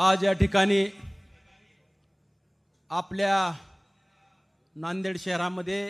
आज या ठिकाणी आपल्या नांदेड शहरामध्ये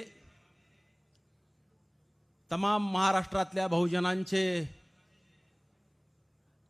तमाम महाराष्ट्रातल्या बहुजनांचे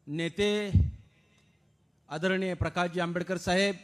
नेते आदरणीय प्रकाशजी आंबेडकर साहेब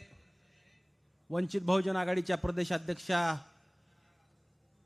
वंचित बहुजन आघाडीच्या प्रदेशाध्यक्षा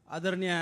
आदरणीय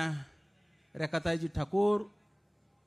रेखाताईजी ठाकूर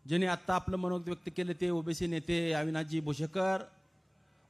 ज्यांनी आत्ता आपलं मनोगत व्यक्त केलं ते ओबीसी नेते अविनाशजी भोसेकर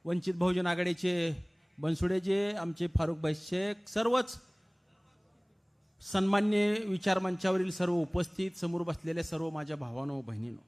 वंचित बहुजन आघाडीचे बनसुडेजे आमचे फारुखभाई शेख सर्वच सन्मान्य विचार मंचावरील सर्व उपस्थित समोर बसलेल्या सर्व माझ्या भावानो बहिणीनो.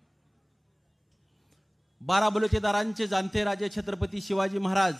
बारा बलुतेदारांचे जाणते राजे छत्रपती शिवाजी महाराज.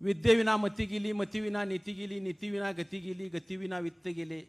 विद्येविना मती गेली मतीविना नीती गेली नीतीविना गती गेली गतीविना वित्त गेले.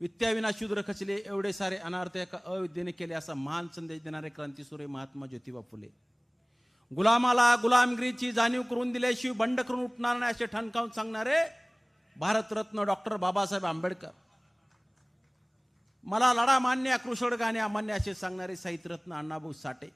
वित्त्याविना शूद्र खचले एवढे सारे अनार्थ एका अविद्येने केले असा महान संदेश देणारे क्रांतीसूर्य महात्मा ज्योतिबा फुले. गुलामाला गुलामगिरीची जाणीव करून दिल्याशिवाय बंड करून उठणार नाही असे ठणकावून सांगणारे भारतरत्न डॉक्टर बाबासाहेब आंबेडकर. मला लढा मान्य कृषड गाणे अमान्य असे सांगणारे साहित्यरत्न अण्णाभाऊ साठे.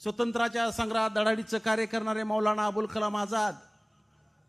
स्वतंत्राच्या संग्रहात दडाडीचं कार्य करणारे मौलाना अबुल कलाम आझाद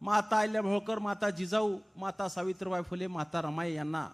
माता अहिल्या होळकर माता जिजाऊ माता सावित्रीबाई फुले माता रमाई यांना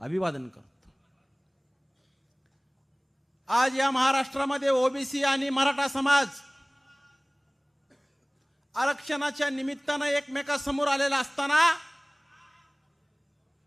अभिवादन करतो. आज या महाराष्ट्रामध्ये ओबीसी आणि मराठा समाज आरक्षणाच्या निमित्तानं एकमेकासमोर आलेला असताना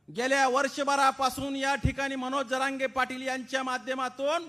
गेल्या वर्षभरापासून या ठिकाणी मनोज जरांगे पाटील यांच्या माध्यमातून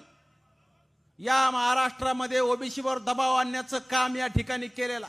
या महाराष्ट्रामध्ये ओबीसीवर दबाव आणण्याचं काम या ठिकाणी केलेला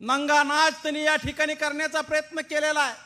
नंगा नाच त्यांनी या ठिकाणी करण्याचा प्रयत्न केलेला आहे.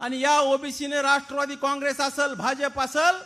आणि या ओबीसीने राष्ट्रवादी काँग्रेस असल भाजप असल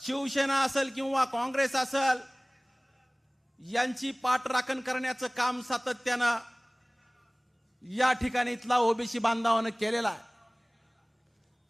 शिवसेना असेल किंवा काँग्रेस असेल यांची पाठराखण करण्याचं काम सातत्यानं या ठिकाणी इथला ओबीसी बांधवानं केलेला आहे.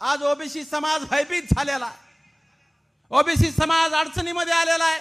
आज ओबीसी समाज भयभीत झालेला आहे. ओबीसी समाज अडचणीमध्ये आलेला आहे.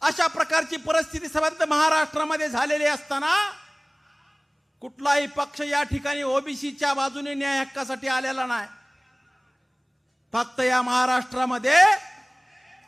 अशा प्रकारची परिस्थिती संबंध महाराष्ट्रामध्ये झालेली असताना कुठलाही पक्ष या ठिकाणी ओबीसीच्या बाजूने न्याय हक्कासाठी आलेला नाही. फक्त या महाराष्ट्रामध्ये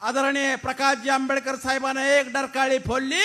आदरणीय प्रकाशजी आंबेडकर साहेबांना एक डरकाळी फोडली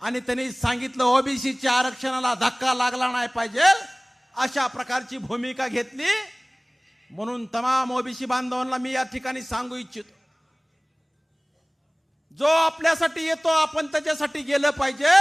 आणि त्यांनी सांगितलं ओबीसीच्या आरक्षणाला धक्का लागला नाही पाहिजे अशा प्रकारची भूमिका घेतली. म्हणून तमाम ओबीसी बांधवांना मी या ठिकाणी सांगू इच्छितो. जो आपल्यासाठी येतो आपण त्याच्यासाठी गेलं पाहिजे.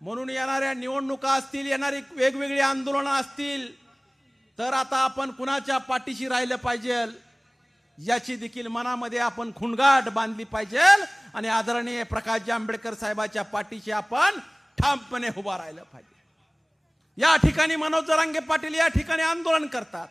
म्हणून येणाऱ्या निवडणुका असतील येणारी वेगवेगळी आंदोलनं असतील तर आता आपण कुणाच्या पाठीशी राहिलं पाहिजे? याची देखील मनामध्ये आपण खुणगाट बांधली पाहिजे. आणि आदरणीय प्रकाशजी आंबेडकर साहेबाच्या पाठीशी आपण ठामपणे उभा राहिलं पाहिजे. या ठिकाणी मनोज जरांगे पाटील या ठिकाणी आंदोलन करतात.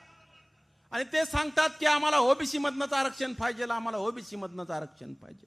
आणि ते सांगतात की आम्हाला ओबीसी मधनंच आरक्षण पाहिजे आम्हाला ओबीसी मधनंच आरक्षण पाहिजे.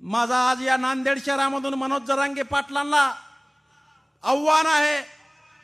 माझा आज या नांदेड शहरामधून मनोज जरांगे पाटलांना आव्हान आहे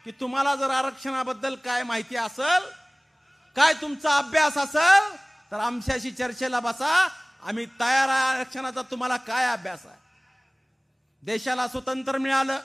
की तुम्हाला जर आरक्षणाबद्दल काय माहिती असेल काय तुमचा अभ्यास असेल तर आमच्याशी चर्चेला बसा. आम्ही तयार आहे आरक्षणाचा. तुम्हाला काय अभ्यास आहे? देशाला स्वतंत्र मिळालं.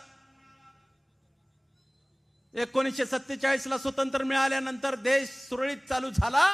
एकोणीसशे सत्तेचाळीसला स्वतंत्र मिळाल्यानंतर देश सुरळीत चालू झाला.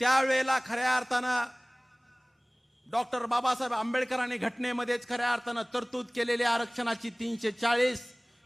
त्यावेळेला खऱ्या अर्थानं डॉक्टर बाबासाहेब आंबेडकरांनी घटनेमध्येच खऱ्या अर्थानं तरतूद केलेली आरक्षणाची तीनशे चाळीस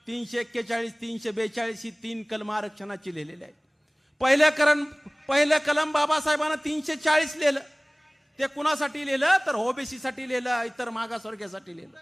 तीनशे एक्केचाळीस तीनशे बेचाळीस ही तीन कलम आरक्षणाची लिहिलेली आहे पहिलं करण पहिलं कलम बाबासाहेबांना तीनशे चाळीस लिहिलं. ते कुणासाठी लिहिलं? तर ओबीसीसाठी लिहिलं इतर मागासवर्गीयासाठी लिहिलं.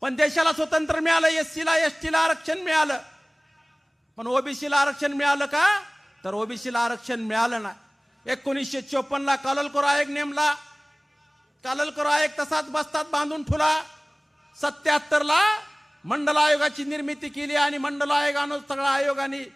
पण देशाला स्वतंत्र मिळालं एस सीला एस टीला आरक्षण मिळालं. पण ओबीसीला आरक्षण मिळालं का? तर ओबीसीला आरक्षण मिळालं नाही. एकोणीसशे चोपन्नला काललकोर आयोग नेमला. काललकोर आयोग तसाच बसतात बांधून ठुला. सत्याहत्तरला मंडल आयोगाची निर्मिती केली आणि मंडल आयोगानं सगळ्या आयोगाने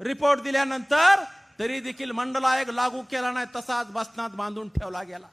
रिपोर्ट दिल्यानंतर तरी देखील मंडल आयोग लागू केला नाही तसाच बसनात बांधून ठेवला गेला.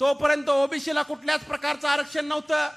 तोपर्यंत ओबीसीला कुठल्याच प्रकारचं आरक्षण नव्हतं.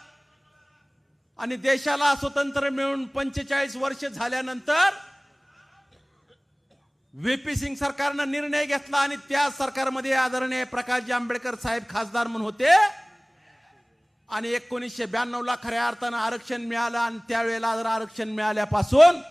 आणि देशाला स्वतंत्र मिळून पंचेचाळीस वर्ष झाल्यानंतर व्हीपी सिंग सरकारनं निर्णय घेतला आणि त्या सरकारमध्ये आदरणीय प्रकाशजी आंबेडकर साहेब खासदार म्हणून होते. आणि एकोणीसशे ब्याण्णव ला खऱ्या अर्थानं आरक्षण मिळालं आणि त्यावेळेला जर आरक्षण मिळाल्यापासून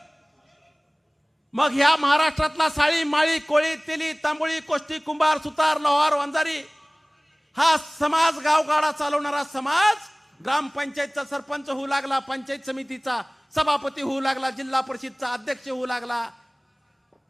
मग ह्या महाराष्ट्रातला साळी माळी कोळी तेली तांबोळी कोष्टी कुंभार सुतार लोहार वंजारी हा समाज गावगाडा चालवणारा समाज ग्रामपंचायतचा सरपंच होऊ लागला पंचायत समितीचा सभापती होऊ लागला जिल्हा परिषदचा अध्यक्ष होऊ लागला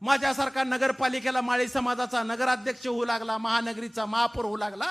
माझ्यासारखा नगरपालिकेला माळी समाजाचा नगराध्यक्ष होऊ लागला महानगरीचा महापौर होऊ लागला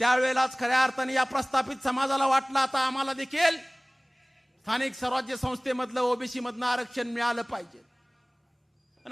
त्यावेळेलाच खऱ्या अर्थाने या प्रस्थापित समाजाला वाटलं आता आम्हाला देखील स्थानिक स्वराज्य संस्थेमधलं ओबीसीमधनं आरक्षण मिळालं पाहिजे.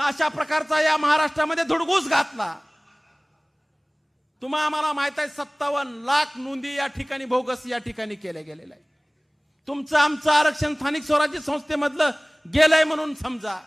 अशा प्रकारचा या महाराष्ट्रामध्ये धुडगूस घातला. तुम्हा आम्हाला माहीत आहे सत्तावन्न लाख नोंदी या ठिकाणी बोगस या ठिकाणी केल्या गेलेल्या आहे तुमचं आमचं आरक्षण स्थानिक स्वराज्य संस्थेमधलं गेलंय म्हणून समजा.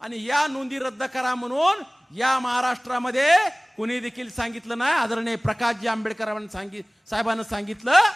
आणि या नोंदी रद्द करा म्हणून या महाराष्ट्रामध्ये कुणी देखील सांगितलं नाही. आदरणीय प्रकाशजी आंबेडकरांनी सांगित साहेबांना सांगितलं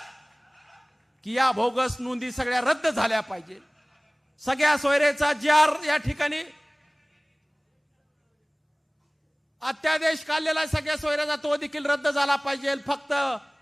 की या भोगस नोंदी सगळ्या रद्द झाल्या पाहिजे. सगळ्या सोयरेचा जी आर या ठिकाणी अत्यादेश काढलेला आहे. सगळ्या सोयऱ्याचा तो देखील रद्द झाला पाहिजे. फक्त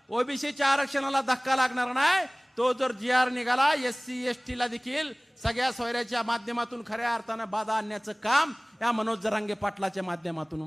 ओबीसीच्या आरक्षणाला धक्का लागणार नाही. तो जर जी आर निघाला एस सी एस टीला देखील सगळ्या सोयऱ्याच्या माध्यमातून खऱ्या अर्थानं बाधा आणण्याचं काम या मनोज जरांगे पाटलाच्या माध्यमातून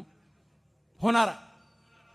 होणार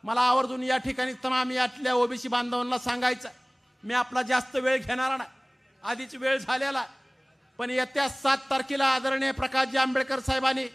मला आवर्जून या ठिकाणी तमाम यातल्या ओबीसी बांधवांना सांगायचं मी आपला जास्त वेळ घेणार नाही. आधीच वेळ झालेला पण येत्या सात तारखेला आदरणीय प्रकाशजी आंबेडकर साहेबांनी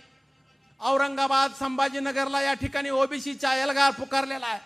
औरंगाबाद संभाजीनगरला या ठिकाणी ओबीसीचा एल्गार पुकारलेला आहे.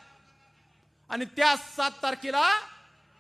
आणि त्या सात तारखेला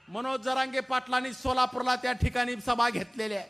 मनोज जरांगे पाटलांनी सोलापूरला त्या ठिकाणी सभा घेतलेली आहे.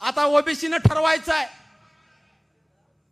आता ओबीसीनं ठरवायचं आहे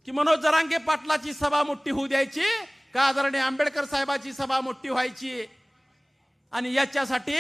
की मनोज जरांगे पाटलाची सभा मोठी होऊ द्यायची का आदरणीय आंबेडकर साहेबाची सभा मोठी व्हायची? आणि याच्यासाठी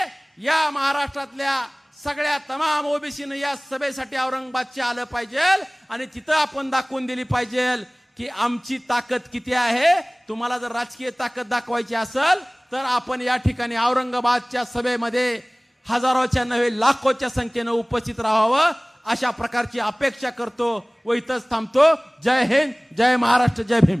या महाराष्ट्रातल्या सगळ्या तमाम ओबीसीनं या सभेसाठी औरंगाबादचे आलं पाहिजे. आणि तिथं आपण दाखवून दिली पाहिजे की आमची ताकद किती आहे. तुम्हाला जर राजकीय ताकद दाखवायची असेल तर आपण या ठिकाणी औरंगाबादच्या सभेमध्ये हजारोच्या नव्हे लाखोच्या संख्येनं उपस्थित राहावं. अशा प्रकारची अपेक्षा करतो व इथंच थांबतो. जय हिंद जय महाराष्ट्र जय भीम.